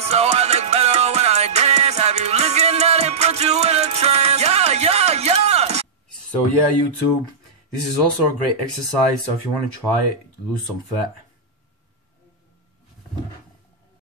so I look better when I dance. Have you looking at it, put you in a trance? Yeah, yeah, yeah. So yeah, YouTube. This is also a great exercise. So if you want to try it, lose some fat.